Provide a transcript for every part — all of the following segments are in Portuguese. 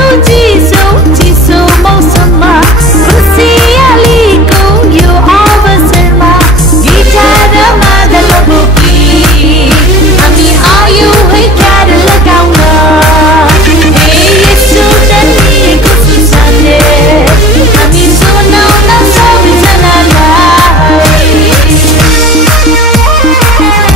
gosto disso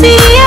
see